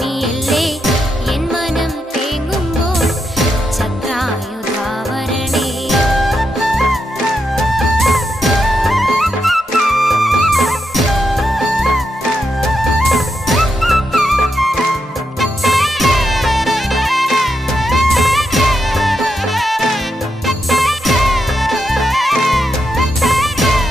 ಭೂಮಿಯಲ್ಲೇ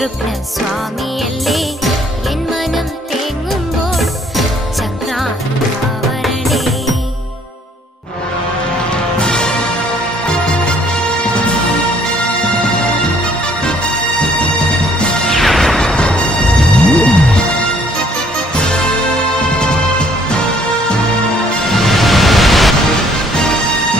ರುಕ್ಮಸ್ವಾಮಿಯಲ್ಲೇ